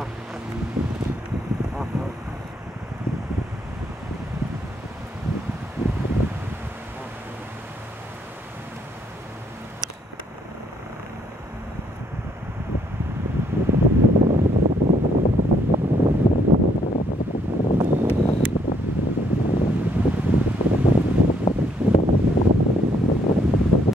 ある。